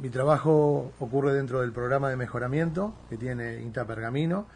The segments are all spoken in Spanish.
mi trabajo ocurre dentro del programa de mejoramiento que tiene INTA Pergamino.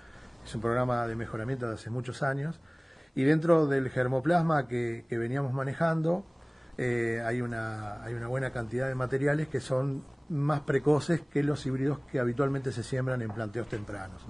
Es un programa de mejoramiento de hace muchos años. Y dentro del germoplasma que, veníamos manejando, eh, hay, una, hay una buena cantidad de materiales que son más precoces que los híbridos que habitualmente se siembran en planteos tempranos.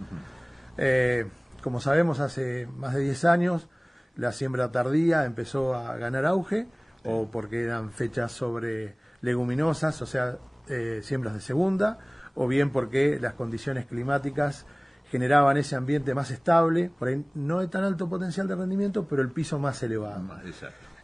Eh, como sabemos, hace más de 10 años la siembra tardía empezó a ganar auge, o porque eran fechas sobre leguminosas, o sea, eh, siembras de segunda, o bien porque las condiciones climáticas generaban ese ambiente más estable, por ahí no de tan alto potencial de rendimiento, pero el piso más elevado.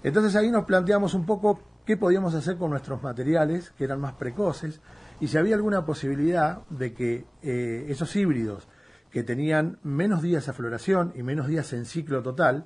Entonces ahí nos planteamos un poco qué podíamos hacer con nuestros materiales, que eran más precoces, y si había alguna posibilidad de que eh, esos híbridos que tenían menos días a floración y menos días en ciclo total,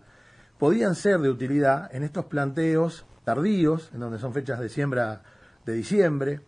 podían ser de utilidad en estos planteos tardíos, en donde son fechas de siembra de diciembre,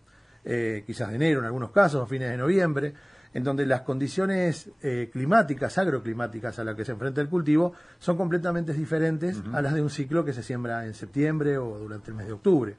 eh, quizás de enero en algunos casos, o fines de noviembre, en donde las condiciones eh, climáticas, agroclimáticas a las que se enfrenta el cultivo, son completamente diferentes a las de un ciclo que se siembra en septiembre o durante el mes de octubre.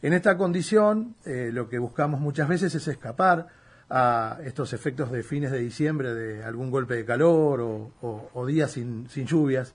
En esta condición, eh, lo que buscamos muchas veces es escapar a estos efectos de fines de diciembre, de algún golpe de calor o, días sin, lluvias.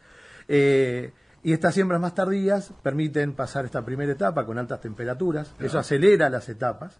Y estas siembras más tardías permiten pasar esta primera etapa con altas temperaturas, eso acelera las etapas.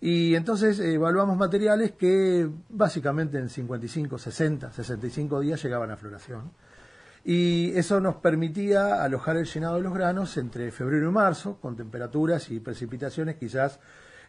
Y entonces evaluamos materiales que básicamente en 55, 60, 65 días llegaban a floración. Y eso nos permitía alojar el llenado de los granos entre febrero y marzo, con temperaturas y precipitaciones quizás,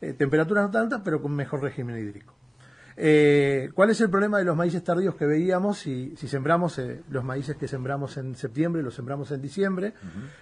eh, temperaturas no tan altas, pero con mejor régimen hídrico. Eh, ¿Cuál es el problema de los maíces tardíos que veíamos? Si, si sembramos eh, los maíces que sembramos en septiembre, los sembramos en diciembre,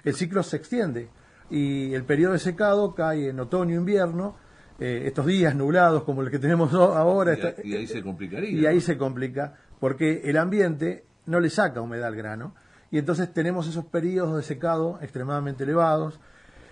el ciclo se extiende y el periodo de secado cae en otoño-invierno. Eh, estos días nublados como el que tenemos ahora. Y, ahí se complicaría. Y ahí se complica, porque el ambiente no le saca humedad al grano. Y entonces tenemos esos periodos de secado extremadamente elevados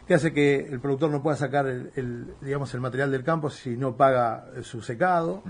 que hace que el productor no pueda sacar el, digamos, el material del campo si no paga su secado.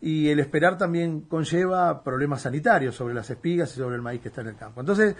Y el esperar también conlleva problemas sanitarios sobre las espigas y sobre el maíz que está en el campo. Entonces,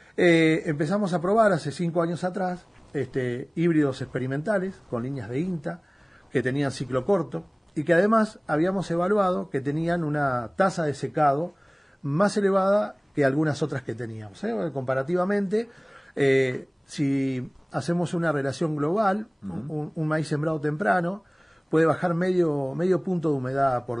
eh, empezamos a probar hace cinco años atrás este, híbridos experimentales con líneas de INTA que tenían ciclo corto y que además habíamos evaluado que tenían una tasa de secado más elevada que algunas otras que teníamos. ¿eh? Comparativamente, eh, si hacemos una relación global, un, maíz sembrado temprano puede bajar medio, medio punto de humedad por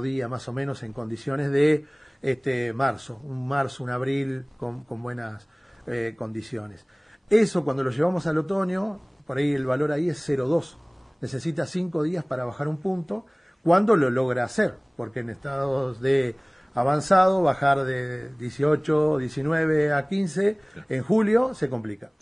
día, más o menos, en condiciones de este marzo, un marzo, un abril con, buenas eh, condiciones. Eso cuando lo llevamos al otoño, por ahí el valor ahí es 0,2. Necesita 5 días para bajar un punto, cuando lo logra hacer, porque en estados de avanzado, bajar de 18, 19 a 15 en julio se complica.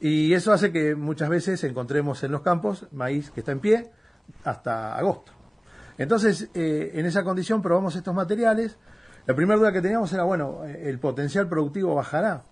Y eso hace que muchas veces encontremos en los campos maíz que está en pie hasta agosto. Entonces, eh, en esa condición probamos estos materiales. La primera duda que teníamos era, bueno, eh, el potencial productivo bajará.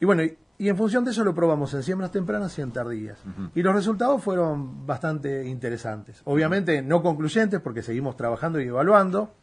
Y bueno, y, en función de eso lo probamos en siembras tempranas y en tardías. Y los resultados fueron bastante interesantes. Obviamente no concluyentes porque seguimos trabajando y evaluando.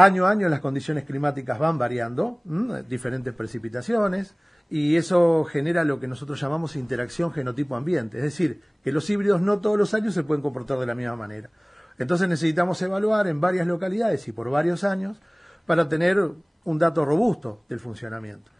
Año a año las condiciones climáticas van variando, diferentes precipitaciones y eso genera lo que nosotros llamamos interacción genotipo-ambiente, es decir, que los híbridos no todos los años se pueden comportar de la misma manera. Entonces necesitamos evaluar en varias localidades y por varios años para tener un dato robusto del funcionamiento.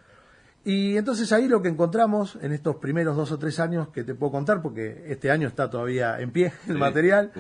Y entonces ahí lo que encontramos en estos primeros dos o tres años que te puedo contar, porque este año está todavía en pie el material,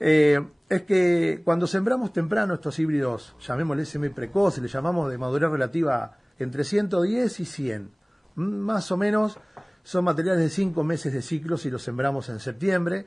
eh, es que cuando sembramos temprano estos híbridos, llamémosle semi precoces, le llamamos de madurez relativa entre 110 y 100 más o menos son materiales de cinco meses de ciclo si los sembramos en septiembre.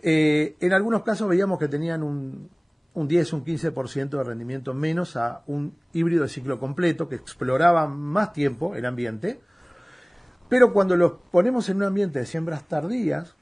Eh, en algunos casos veíamos que tenían un, un 10, un 15% de rendimiento menos a un híbrido de ciclo completo que exploraba más tiempo el ambiente. Pero cuando los ponemos en un ambiente de siembras tardías,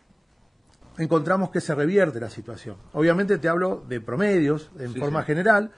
encontramos que se revierte la situación. Obviamente te hablo de promedios en forma general.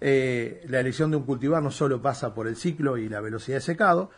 Eh, la elección de un cultivar no solo pasa por el ciclo y la velocidad de secado,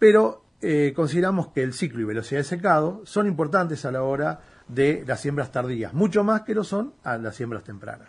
pero eh, consideramos que el ciclo y velocidad de secado son importantes a la hora de las siembras tardías, mucho más que lo son a las siembras tempranas.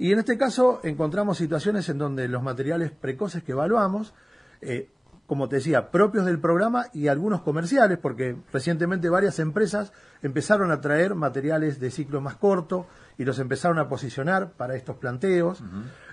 Y en este caso encontramos situaciones en donde los materiales precoces que evaluamos, eh, como te decía, propios del programa y algunos comerciales, porque recientemente varias empresas empezaron a traer materiales de ciclo más corto y los empezaron a posicionar para estos planteos.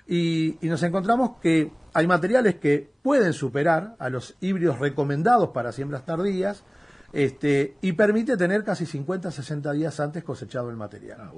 y, nos encontramos que hay materiales que pueden superar a los híbridos recomendados para siembras tardías este, y permite tener casi 50, 60 días antes cosechado el material. Ah,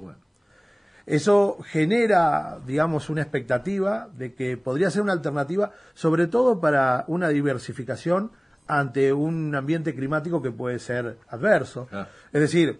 eso genera, digamos, una expectativa de que podría ser una alternativa, sobre todo para una diversificación ante un ambiente climático que puede ser adverso. Ah. Es decir,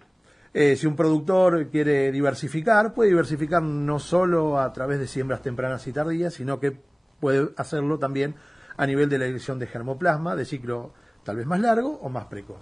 eh, si un productor quiere diversificar, puede diversificar no solo a través de siembras tempranas y tardías, sino que puede hacerlo también a nivel de la elección de germoplasma, de ciclo tal vez más largo o más precoz.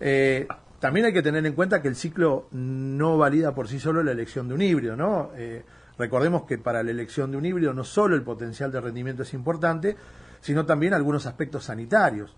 Eh, también hay que tener en cuenta que el ciclo no valida por sí solo la elección de un híbrido, ¿no? Eh, recordemos que para la elección de un híbrido no solo el potencial de rendimiento es importante, sino también algunos aspectos sanitarios.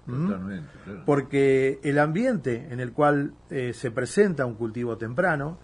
Porque el ambiente en el cual eh, se presenta un cultivo temprano,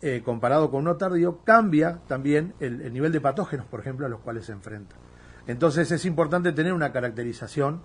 eh, comparado con uno tardío, cambia también el, nivel de patógenos, por ejemplo, a los cuales se enfrenta. Entonces es importante tener una caracterización,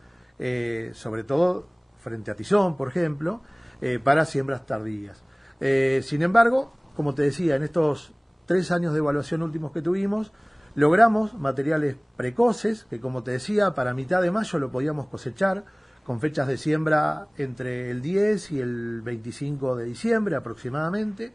sobre todo frente a tizón, por ejemplo, eh, para siembras tardías. Eh, sin embargo, como te decía, en estos tres años de evaluación últimos que tuvimos, logramos materiales precoces, que como te decía, para mitad de mayo lo podíamos cosechar, con fechas de siembra entre el 10 y el 25 de diciembre aproximadamente.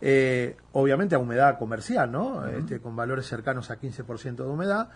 Eh, obviamente a humedad comercial, ¿no? Este, con valores cercanos a 15% de humedad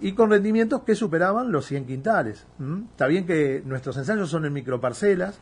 y con rendimientos que superaban los 100 quintales. Está bien que nuestros ensayos son en microparcelas,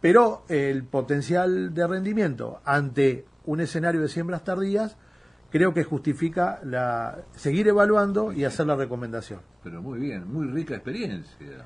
pero el potencial de rendimiento ante un escenario de siembras tardías creo que justifica la seguir evaluando y hacer la recomendación. Pero muy bien, muy rica experiencia.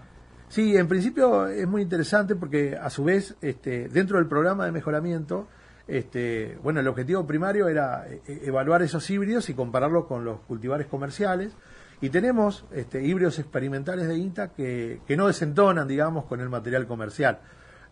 Sí, en principio es muy interesante porque a su vez este, dentro del programa de mejoramiento este, bueno, el objetivo primario era eh, evaluar esos híbridos y compararlos con los cultivares comerciales. Y tenemos este, híbridos experimentales de INTA que, que no desentonan, digamos, con el material comercial.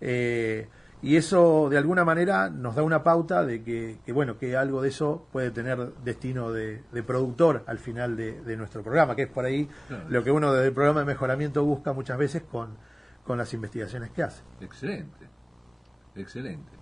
Eh, y eso de alguna manera nos da una pauta de que, bueno que algo de eso puede tener destino de, productor al final de, nuestro programa que es por ahí lo que uno desde el programa de mejoramiento busca muchas veces con, con las investigaciones que hace. Excelente. Excelente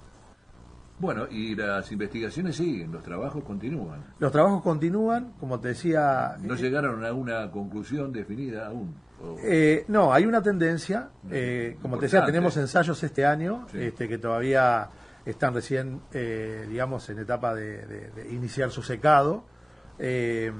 bueno, y las investigaciones siguen, los trabajos continúan. Los trabajos continúan, como te decía... ¿No llegaron a una conclusión definida aún? Eh, no, hay una tendencia. Eh, como te decía, tenemos ensayos este año este, que todavía están recién, eh, digamos, en etapa de, iniciar su secado. de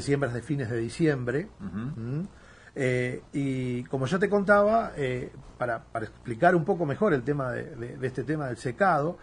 siembras de fines de diciembre. ¿Mm? y como yo te contaba, para, para, explicar un poco mejor el tema de, este tema del secado,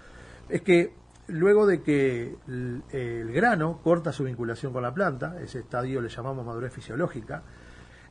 es que luego de que el, grano corta su vinculación con la planta, ese estadio le llamamos madurez fisiológica,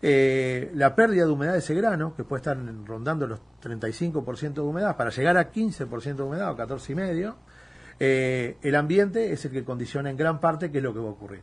eh, la pérdida de humedad de ese grano, que puede estar rondando los 35% de humedad, para llegar a 15% de humedad o 14,5%, eh, el ambiente es el que condiciona en gran parte qué es lo que va a ocurrir.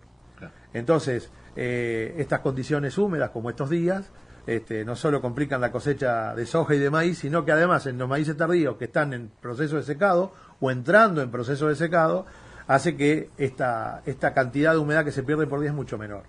Entonces, eh, estas condiciones húmedas, como estos días, este, no solo complican la cosecha de soja y de maíz, sino que además en los maíces tardíos que están en proceso de secado o entrando en proceso de secado, hace que esta, esta cantidad de humedad que se pierde por día es mucho menor.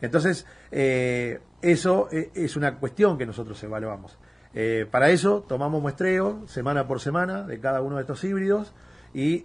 Entonces, eh, eso eh, es una cuestión que nosotros evaluamos. Eh, para eso tomamos muestreo semana por semana de cada uno de estos híbridos y,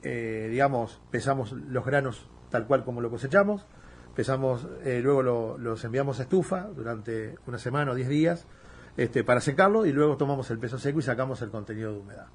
digamos, pesamos los granos tal cual como lo cosechamos, Empezamos, eh, luego los enviamos a estufa durante una semana o diez días este, para secarlo y luego tomamos el peso seco y sacamos el contenido de humedad.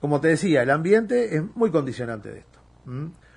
Como te decía, el ambiente es muy condicionante de esto.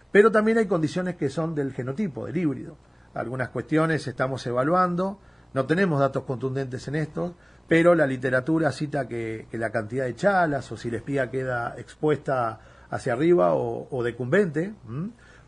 Pero también hay condiciones que son del genotipo, del híbrido. Algunas cuestiones estamos evaluando, no tenemos datos contundentes en esto, pero la literatura cita que, la cantidad de chalas o si la espía queda expuesta hacia arriba o, decumbente,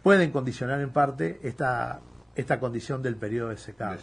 pueden condicionar en parte esta, esta condición del periodo de secado.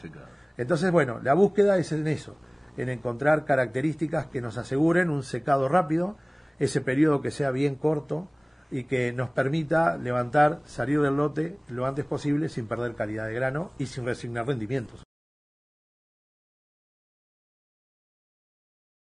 Entonces, bueno, la búsqueda es en eso, en encontrar características que nos aseguren un secado rápido, ese periodo que sea bien corto y que nos permita levantar, salir del lote lo antes posible sin perder calidad de grano y sin resignar rendimientos.